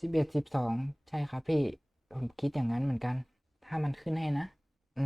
สิบเอ็ดสิบสองใช่ครับพี่ ผมคิดอย่างนั้นเหมือนกัน ถ้ามันขึ้นให้นะ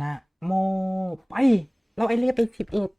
นะโมไป เราไอเรียไปสิบเอ็ด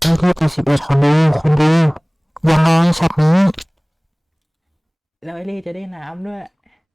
ไอ้ที่ไปสิบเอ็ดคนดูคนดูยังไงช็อตนี้ แล้วไอเรียจะได้น้ำด้วย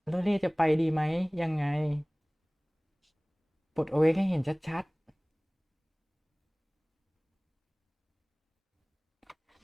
แล้วเรียจะไปดีไหมยังไง ปลดเอาไว้ให้เห็นชัด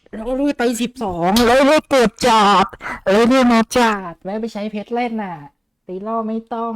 ๆเราเรีไปสิบสองเราเรีเกิดจัดเราเรีมาจัดแวะไปใช้เพชรเล่นน่ะ ตีล่อไม่ต้อง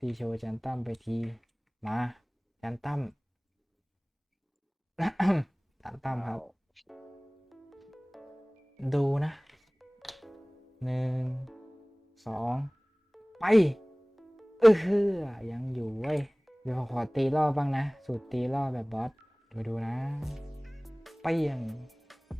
ตีโชว์จันตั้มไปที มา จันตั้มจันตั้มครับ ดูนะหนึ่งสองไป เออฮือยังอยู่เว้ย เดี๋ยวขอตีรอบบ้างนะ สูตรตีรอบแบบบอสมาดูนะไปยัง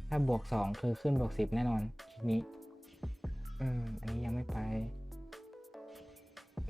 ถ้าบวกสองคือขึ้นบวกสิบแน่นอนคลิปนี้ อืม อันนี้ยังไม่ไป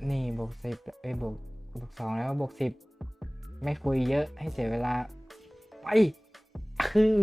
นี่บวกสิบเอ้ยบวกบวกสองแล้วบวกสิบไม่คุยเยอะให้เสียเวลา ไป คือ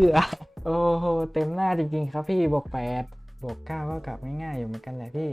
โอ้โหเต็มหน้าจริงๆครับพี่บวกแปดบวกเก้าก็กลับง่ายๆอยู่เหมือนกันแหละพี่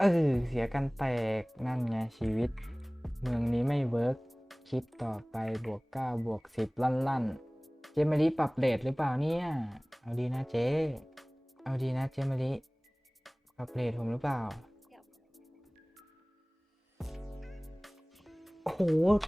เออเสียกันแตกนั่นไงชีวิต เมืองนี้ไม่เวิร์กคลิปต่อไปบวกเก้าบวกสิบลั่นลันๆเจมารีปรับเรทหรือเปล่าเนี่ย เอาดีนะเจเอาดีนะเจมารีปรับเรทผมหรือเปล่าโอ้โห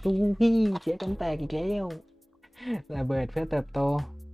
ดูพี่เสียกันแตกอีกแล้ว ระเบิดเพื่อเติบโต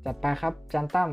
จัดไปครับจันตั้ม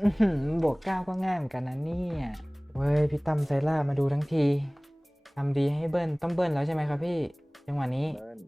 อื้อหือบวกเก้าก็ง่ายเหมือนกันนะเนี่ยเว้ยพี่ตั้มไซล่ามาดูทั้งทีทำดีให้เบิ้ลต้องเบิ้ลแล้วใช่ไหมครับพี่ จังหวะนี้เบิ้ล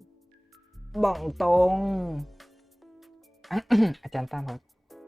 บ่องตรง อาจารย์ตั้มครับ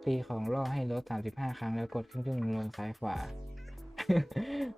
ตีของล่อให้ลด35ครั้งแล้วกดขึ้นขึ้นลงซ้ายขวา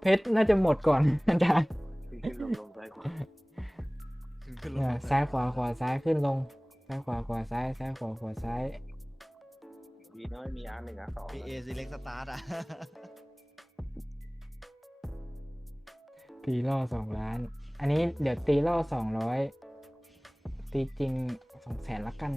เพชรน่าจะหมดก่อนอาจารย์ขึ้นขึ้นลงลงซ้ายขวา ขึ้นลเนี่ยงซ้ายขวาขวาซ้ายขึ้นลง ซ้ายขวาขวาซ้าย ซ้ายขวาขวาซ้ายดีน้อยมีอาร์หนึ่งอาร์สองพีเอซีเล็กสตาร์ทอะ ตีล่อสองล้าน อันนี้เดี๋ยวตีล่อสองร้อยตีจริงสองแสนละกัน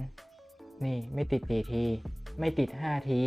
นี่ไม่ติดตีที ไม่ติดห้าที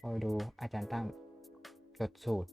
คอยดูอาจารย์ตั้มจดสูตร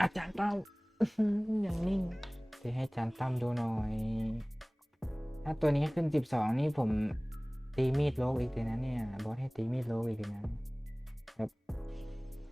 อาจารย์ตั้มอื้อหืออย่างนิ่งตีให้อาจารย์ตั้มดูหน่อย ถ้าตัวนี้ขึ้นสิบสองนี่ผมตีมีดโลกอีกเลยนะเนี่ย บอสให้ตีมีดโลกอีกเลยนะแบบ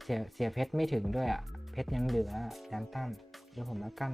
เสียเสียเพชรไม่ถึงด้วยอะ เพชรยังเหลืออาจารย์ตั้มเดี๋ยวผมละกัน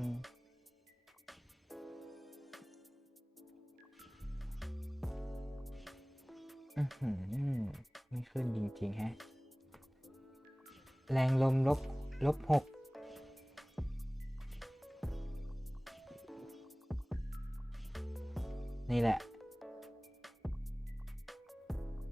อือหือไม่ขึ้นจริงๆแฮะ แรงลมลบลบหก นี่แหละ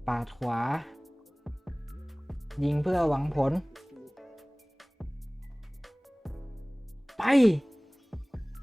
ปาดขวา ยิงเพื่อหวังผล ไป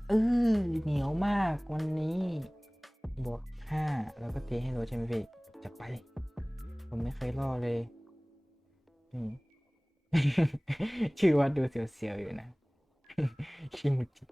เออเหนียวมากวันนี้ บวกห้าแล้วก็ตีให้โรถใช่ไหมพี่จะไป ผมไม่เคยล่อเลยชื่อว่าดูเสียวๆอยู่นะ คิมุจิ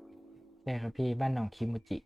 ใช่ครับพี่บ้านหนองคิมุจิ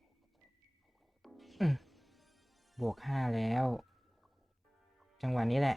บวกห้าแล้ว จังหวะนี้แหละ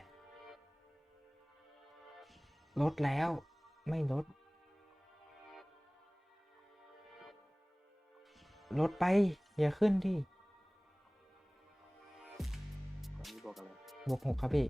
ลดแล้วไม่ลด ลดไป อย่าขึ้นที่ตอนนี้บวกอะไรบวกหกครับพี่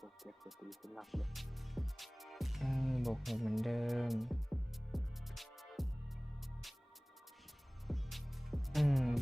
บวกเจ็ดจะตีเป็นหลักเลยอืมบวกหกเหมือนเดิม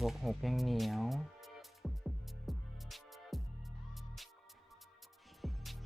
บวกหกยังเหนียว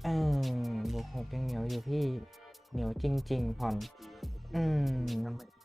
เออบวกหกยังเหนียวอยู่พี่เหนียวจริง ๆ ผ่อน อืม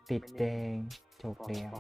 ติดแดงจบแล้ว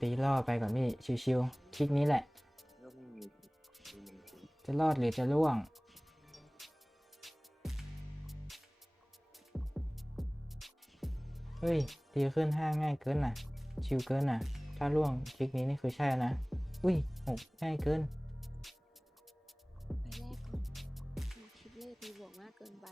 ตีล่อไปก่อนพี่ ชิวๆคลิกนี้แหละ จะรอดหรือจะร่วง เฮ้ยตีขึ้นห้าง่ายเกินน่ะ ชิวเกินน่ะ ถ้าล่วงคลิกนี้นี่คือใช่นะ อุ้ยหกง่ายเกินไปแรกก่อนหนูคิดเลขตีบวกมากเกินไป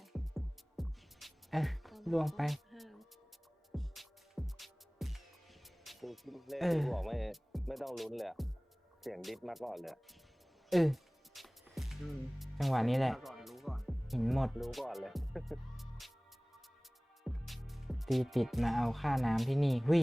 เอ้ยตอนล่วงไปห้าคือเลขเออที่บอกไม่ไม่ต้องลุ้นเลยอะเสียงดิสมาก่อนเลยอะเอออืมจังหวะนี้แหละมาก่อนรู้ก่อนหินหมดรู้ก่อนเลย ตีติดมาเอาค่าน้ำที่นี่หุย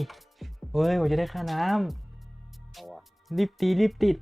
เฮ้ยผมจะได้ค่าน้ำเอาอะรีบตีรีบติด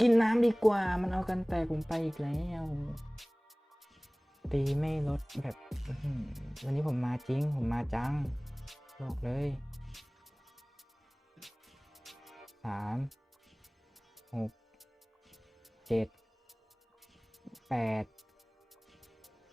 กินน้ำดีกว่า มันเอากันแตกผมไปอีกแล้วตีไม่ลดแบบอื้อหือวันนี้ผมมาจริง ผมมาจังบอกเลยสามหกเจ็ดแปด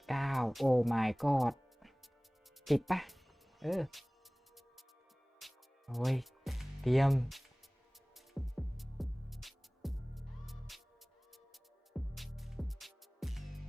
เก้าโอ้ my god ติดป่ะ เออ โอ้ย เตรียม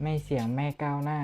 ไม่เสียงไม่ก้าวหน้า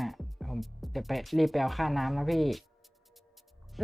ผมจะไปรีบไปเอาค่าน้ำนะพี่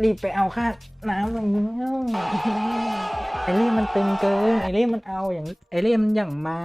รีบไปเอาค่าน้ำตรงนี้ไอเล่มันตึงเกิน ไอเล่มันเอาอย่าง ไอเล่มันอย่างมา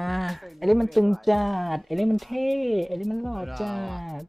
ไอเล่มันตึงจัด ไอเล่มันเท่ ไอเล่มันหล่อจัด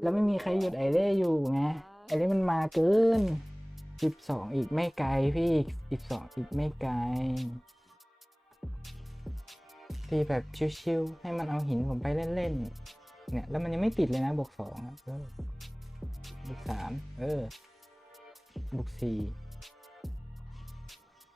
แล้วไม่มีใครหยุดไอเล่อยู่ไง อเล่มันมาเกินสิบสองอีกไม่ไกลพี่สิบสองอีกไม่ไกลตีแบบชิวๆให้มันเอาหินผมไปเล่นๆเนี่ย แล้วมันยังไม่ติดเลยนะบวกสองอะเออบวกสามเออบวกสี่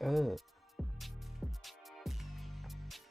เออ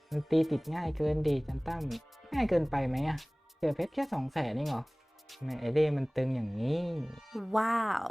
มันตีติดง่ายเกินดีจันตั้มง่ายเกินไปไหมอะเสียเพชรแค่สองแสนนี่เหรอ ไมไอเล่มันตึงอย่างนี้ ว้าว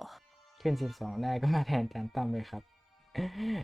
ขึ้นสิบสองได้ก็มาแทนจันตั้มเลยครับ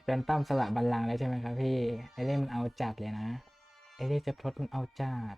จันตั้มสละบัลลังก์แล้วใช่ไหมครับพี่ไอเล่มันเอาจัดเลยนะ ไอเล่จะพลดมันเอาจัด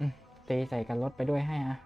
อืมตีใส่กันรถไปด้วยให้อะ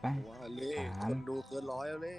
ไปว่าเล่สามคนดูเกินร้อยแล้วเล่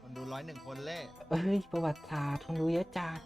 คนดูร้อยหนึ่งคนเล่ เอ้ย ประวัติศาสตร์คนรู้เยอะจัด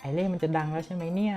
ไอเล่มันจะดังแล้วใช่ไหมเนี่ย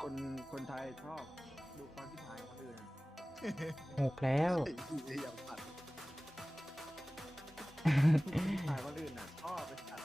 คนคนไทยชอบดูความที่ถ่ายของคนอื่นอะหกแล้ว ไอ้เหี้ยอย่างผัดถ่ายคนอื่นน่ะชอบไปตัด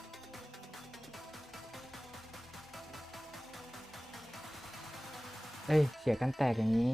เอ้ย เสียกันแตกอย่างนี้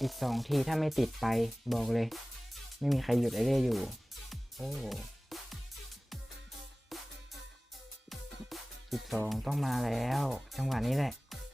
อีกสองทีถ้าไม่ติดไปบอกเลย ไม่มีใครหยุดไอเล่อยู่ โอ้ สิบสองต้องมาแล้ว จังหวะนี้แหละ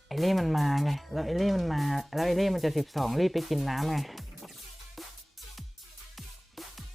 ไอเล่มันมาไง แล้วไอเล่มันมา แล้วไอเล่มันจะสิบสองรีบไปกินน้ำไง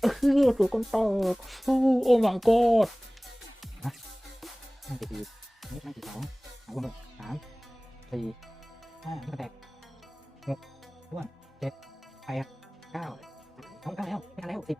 เออถูกคนตกโอ้ my god ฮะน่าจะดีนี่น่าจะสองสามสามสี่ห้าไม่แตกหกด้วนเจ็ดแปดเก้าสองเก้าแล้วไม่ทันแล้วสิบ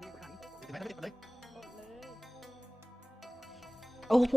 โอ้โห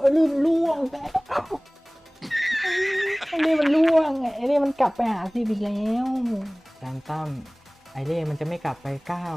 ไอ้นี่มันล่วงแล้วไอ้นี่มันล่วงไงไอ้นี่มันกลับไปหาซีอีกแล้วจานตั้มไอเล่มันจะไม่กลับไปเก้า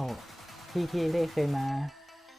ที่ที่เล่เคยมา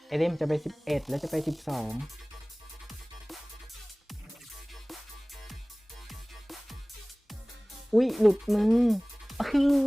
ไอเล่มันจะไปสิบเอ็ดแล้วจะไปสิบสองอุ้ยหลุดมืออื้อ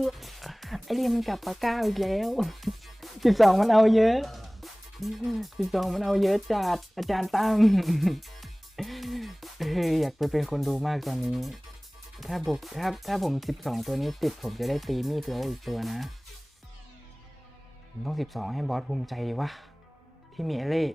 ไอเล่มันกลับมาเก้าอีกแล้วสิบสองมันเอาเยอะ สิบสองมันเอาเยอะจัดอาจารย์ตั้มเฮ้ยอยากไปเป็นคนดูมากตอนนี้ ถ้าบุกถ้าถ้าผมสิบสองตัวนี้ติดผมจะได้ตีมีดตัวอีกตัวนะ ผมต้องสิบสองให้บอสภูมิใจดีวะ ที่มีเอเล่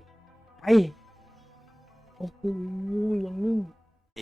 ไปโอ้โหยังนิ่ง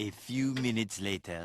A few minutes later.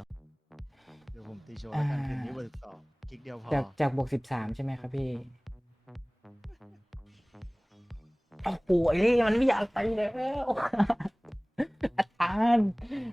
เดี๋ยวผมตีโชว์แล้วกันอ่าคืนนี้เบอร์สองคลิกเดียวพอจากจากบวกสิบสามใช่ไหมครับพี่ โอ้โหไอ้นี่มันไม่อยากไปแล้วอาจารย์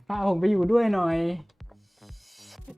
พาผมไปอยู่ด้วยหน่อย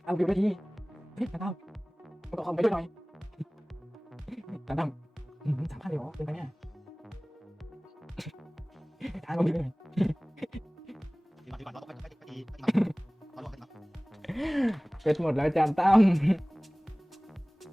เอาอยู่ไปทีเฮ้ยอาจาร์มาต่อคอมไปด้วยหน่อยอาจารย์อืมสามพันเลยเหรอเป็นไปเนี่ยอาจารย์ผมไปด้วยเราไปตีตีตีตอนรอตีเพชรหมดแล้วอาจาร์ตั้ม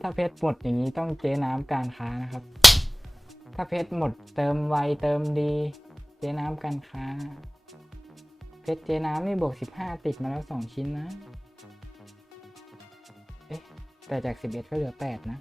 ถ้าเพชรหมดอย่างนี้ต้องเจ๊น้ำการค้านะครับ ถ้าเพชรหมดเติมไวเติมดี เจ๊น้ำการค้าเพเพชรเจน้ำนี่บวกสิบห้าติดมาแล้วสองชิ้นนะ เอ๊ะ แต่จากสิบเอ็ดก็เหลือแปดนะ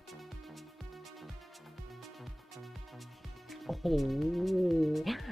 โอ้โห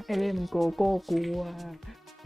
ไอเล่มันโกโก้กลัว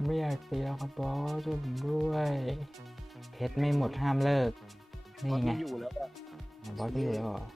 ไม่อยากตีแล้วครับบอสช่วยผมด้วย เพชรไม่หมดห้ามเลิกบอนี่สไงไม่อยู่แล้วอะบอสไม่อยู่แล้วเหรอ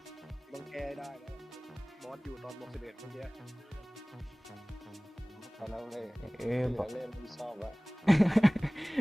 ต้องแก้ให้ได้แล้วบ อสอยู่ตอนบอกสิบเอ็ดเมื่อกี้ตอนนั้นเลยเออบอกเล่นไม่ชอบละ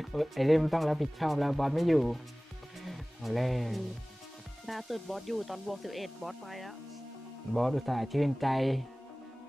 เออไอเล่มันต้องรับผิดชอบแล้วบอสไม่อยู่เอาแล่ล่าสุดบอสอยู่ตอนบวกสิบเอ็ดบอสไปแล้ว บอสอุตส่าห์ชื่นใจ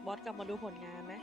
บอสกลับมาดูผลงานไหม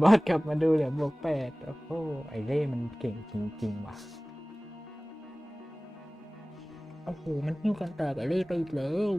บอสกลับมาดูเหลือบวกแปดโอ้โหไอเล่มันเก่งจริง ๆ ว่ะโอ้โหมันหิ้วกันแตกไอเล่ไปอีกแล้ว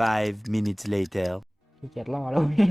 Five minutes later. ขี้เกียจรอแล้วพี่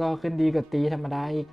รอขึ้นดีกว่าตีธรรมดาอีก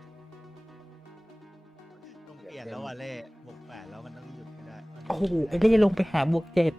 ต้องเปลี่ยนแล้วอะเล่บวกแปดแล้วมันต้องหยุดไม่ได้มันโอ้โหไอเล่ลงไปหาบวกเจ็ด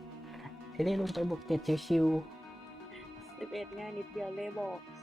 ไอเล่ลงไปบวกเจ็ดชิวสิบเอ็ดง่ายนิดเดียวเล่บอก ๆ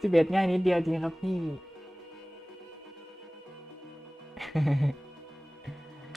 สิบเอ็ดง่ายนิดเดียวจริงครับพี่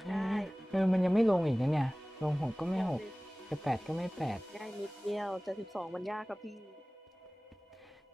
ได้เออมันยังไม่ลงอีกนะเนี่ย ลงหกก็ไม่หก จะแปดก็ไม่แปดง่ายนิดเดียวจะสิบสองมันยากครับพี่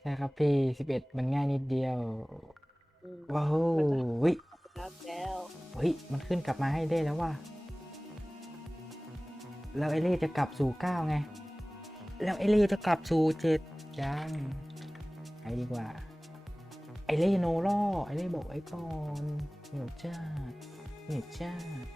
ใช่ครับพี่สิบเอ็ดมันง่ายนิดเดียว อืมว้าวเฮ้ยรับแล้วเฮ้ยมันขึ้นกลับมาให้ได้แล้วว่ะแล้วไอเล่จะกลับสู่เก้าไง แล้วไอเล่จะกลับสู่เจ็ดยังไปดีกว่า ไอเล่โนล่อไอเล่บอกไอ้ก่อนเหนียวจ้าดเหนียวจ้าด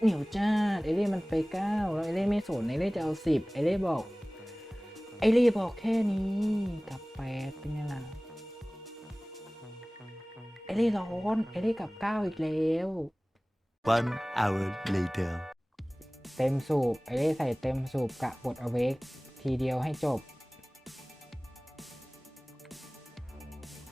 เหนียวจ้าดไอเล่มันไปเก้าแล้วไอเล่ไม่สนไอเล่จะเอาสิบไอเล่บอกไอเล่บอกแค่นี้กลับแปดเป็นไงล่ะไอเล่ร้อนไอเล่กลับเก้าอีกแล้ว One hour later. เต็มสูบไอเล่ใส่เต็มสูบกะบดเอาเวกทีเดียวให้จบ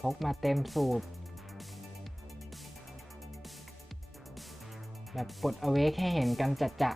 พกมาเต็มสูบ แบบปลดเอาเวกให้เห็นกันจัดจะ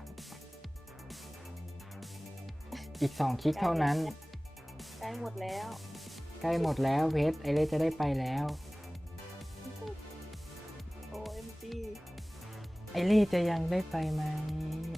อีกสองคลิกเท่านั้นได้หมดแล้ว ใกล้หมดแล้วเพชรไอเล่จะได้ไปแล้ว โอเอ็มจีไอเล่จะยังได้ไปไหม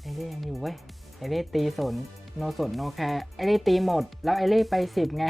ไอเล่ยังอยู่เว้ยไอเล่ตีสนโนสนโนแคร์ไอเล่ตีหมด แล้วไอเล่ไปสิบไง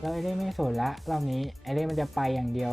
แล้วไอเล่ไม่สนละรอบนี้ไอเล่มันจะไปอย่างเดียว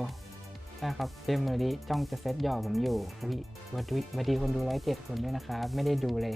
นะครับเจมเมอร์ดีจ้องจะเซตหยอกผมอยู่วิ วัดวิวัดดีคนดูร้อยเจ็ดคนด้วยนะครับ ไม่ได้ดูเลย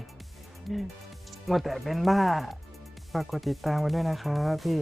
หมดแต่เป็นบ้าฝากกดติดตามไว้ด้วยนะครับพี่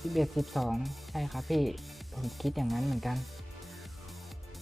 สิบเอ็ดสิบสองใช่ครับพี่ ผมคิดอย่างนั้นเหมือนกัน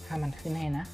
ถ้ามันขึ้นให้นะ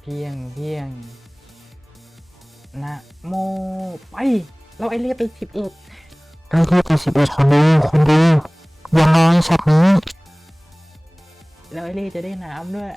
เพียงเพียงนะโมไป เราไอเรียไปสิบเอ็ดได้เรียกไปสิบเอ็ดคนดูคุณดูยังไงช็อตนี้ แล้วไอเรียจะได้น้ำด้วย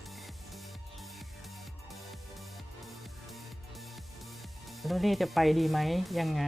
แล้วเรียจะไปดีไหมยังไง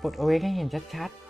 ปลดเอาไว้ให้เห็นชัดๆ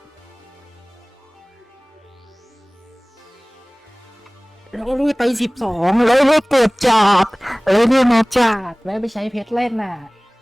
แล้วเรียไปสิบสองแล้วเรียเกิดจัดเอ้ยเรียมาจัดแวะไปใช้เพชรเล่นน่ะ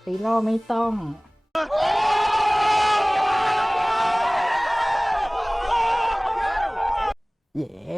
ตีล่อไม่ต้อง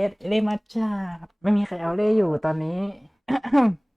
เย็ดเล่มาจ้าไม่มีใครเอาเล่อยู่ตอนนี้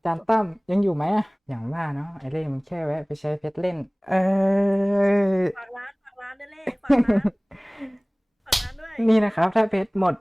จานตั้มยังอยู่ไหมอะอย่างว่าเนาะไอเล่มันแค่แวะไปใช้เพชรเล่น เออฝากร้านฝากร้านด้วยเล่ฝากร้านฝากร้านด้วยนี่นะครับ ถ้าเพชรหมด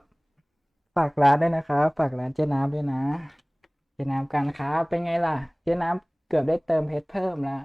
ฝากร้านด้วยนะครับฝากร้านเจ๊น้ำด้วยนะเจ๊น้ำกันครับเป็นไงล่ะ เจ๊น้ำเกือบได้เติมเพชรเพิ่มละ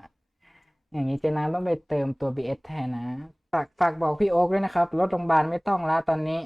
อย่างนี้เจ๊น้ำต้องไปเติมตัว BS แทนนะฝากฝากบอกพี่โอ๊คด้วยนะครับรถโรงพยาบาลไม่ต้องละตอนนี้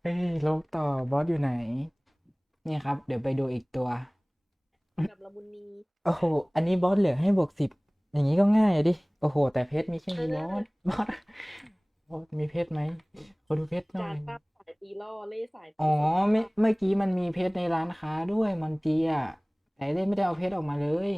เฮ้ยลบต่อบอสอยู่ไหนนี่ครับ เดี๋ยวไปดูอีกตัว กับละมุนนีโอ้โห อันนี้บอสเหลือให้บวกสิบ อย่างนี้ก็ง่ายอะดิ โอ้โห แต่เพชรมีแค่นี้บอสบอสบอสมีเพชรไหมขอดูเพชรหน่จาอนยป้าสายตีล่อเล่สายตีอ๋อเมื่อเมื่อกี้มันมีเพชรในร้านค้าด้วยมอนจีอะแต่เล่นไม่ได้เอาเพชรออกมาเลย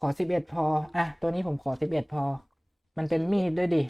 ขอสิบเอ็ดพอ อะ ตัวนี้ผมขอสิบเอ็ดพอ มันเป็นมีดด้วยดิ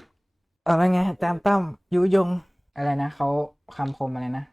อะไรไงตามตั้มยุยง อะไรนะเขาคำคมอะไรนะ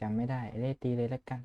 จำไม่ได้เล่ตีเลยแล้วกัน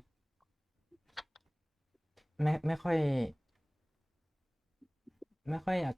ไม่ไม่ค่อย ไม่ค่อยอยาก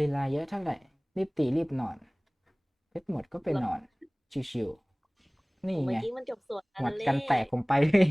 ลีลาเยอะเท่าไหร่รีบตีรีบนอน เพชรหมดก็ไปนอน ชิวๆนี่เมื่อไงกี้มันจบส่วนหมดเล่กันแตกผมไปเลย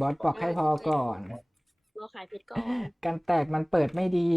บอสบอกให้พอก่อน เราขายเพชรก่อน กันแตกมันเปิดไม่ดี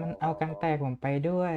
มันเอากันแตกผมไปด้วย